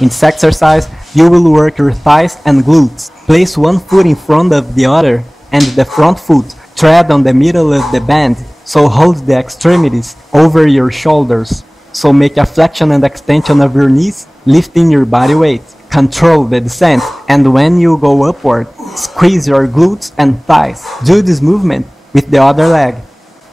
In this exercise, you will work your thighs and glutes. Place one foot in front of the other and the front foot. Tread on the middle of the band, so hold the extremities over your shoulders. So make a flexion and extension of your knees, lifting your body weight. Control the descent, and when you go upward, squeeze your glutes and thighs. Do this movement with the other leg.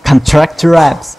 Contract your abs.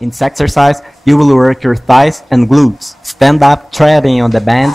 In this exercise, you will work your thighs and glutes. Stand up, treading on the band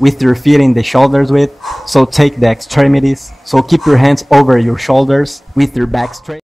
with your feet in the shoulders width. So take the extremities. So keep your hands over your shoulders with your back straight.